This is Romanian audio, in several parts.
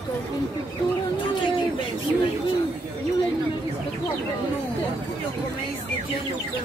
arată, din pictură nu le nu le nimeresc pe toate. Nu, oricum e o comenzi de genul că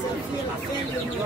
să fie la fel, eu nu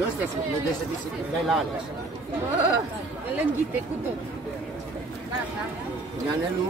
Și ăstea sunt, le dai să ți se dai la Alex. Bă, îl înghite cu tot. Neanelu,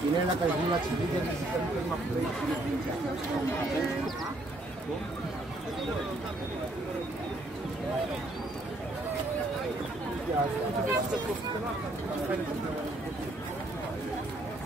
tine la care vin la civil de vizită, nu mă Ca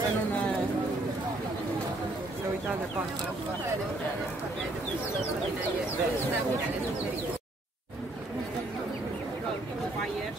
să nu ne... Se uita de pantă.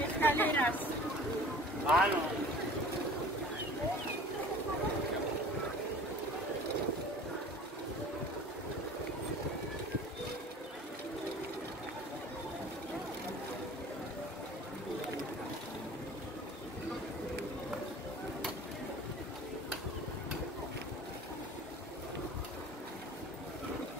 Escaleras. Mano.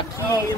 Aqui,